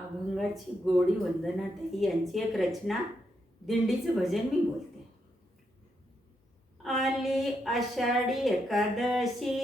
अभंगाची गोडी वंदनाताई यांची एक रचना दिंडीचं भजन मी बोलते. आली आषाढी एकादशी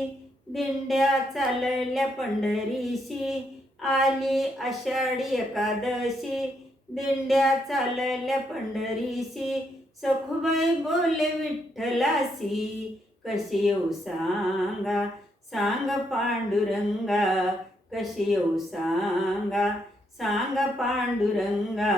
दिंड्या चालल्या पंढरीशी. आली आषाढी एकादशी दिंड्या चालल्या पंढरीशी. सखुबाई बोले विठ्ठलासी कशी येऊ सांगा? सांग पांडुरंगा कशी येऊ सांगा? सांग पांडुरंगा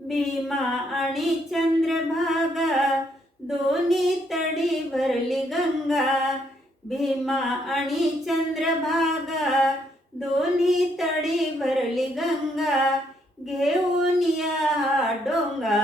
भीमा आणि चंद्रभागा दोन्ही तडी भरली गंगा भीमा आणि चंद्रभागा दोन्ही तडी भरली गंगा घेऊन या डोंगा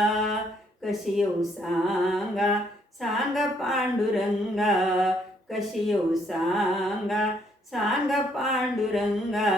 कशी येऊ सांगा. सांगा पांडुरंगा कशी येऊ सांगा. सांगा पांडुरंगा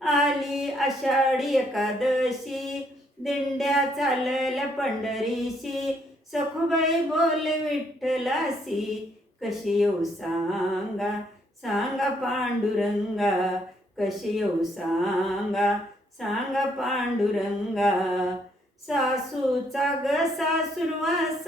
आली आषाढी एकादशी. दिंड्या चालल्या पंढरीशी. सखुबाई बोल विठ्ठलासी कशी येऊ सांगा? सांगा पांडुरंगा. कशी येऊ सांगा? सांगा पांडुरंगा. सासूचा ग सासुरवास.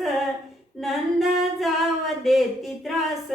नंदा जाव देती त्रास.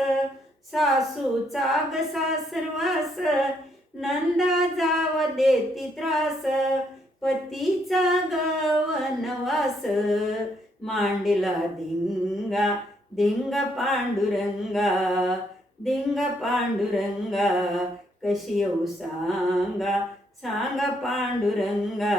सासूचा ग सासुरवास. नंदा जाव देती त्रास पतीचा गवनवास मांडला धिंगा धिंग पांडुरंगा धिंग पांडुरंगा. कशी येऊ सांगा सांगा पांडुरंगा.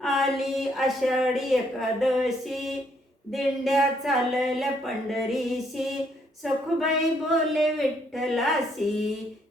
आली आषाढी एकादशी दिंड्या चालल्या पंढरीशी. सखुबाई बोले विठ्ठलासी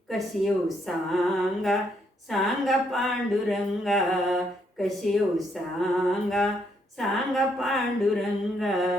कशी येऊ सांगा सांगा पांडुरंगा कशी हो सांगा? सांगा पांडुरंगा.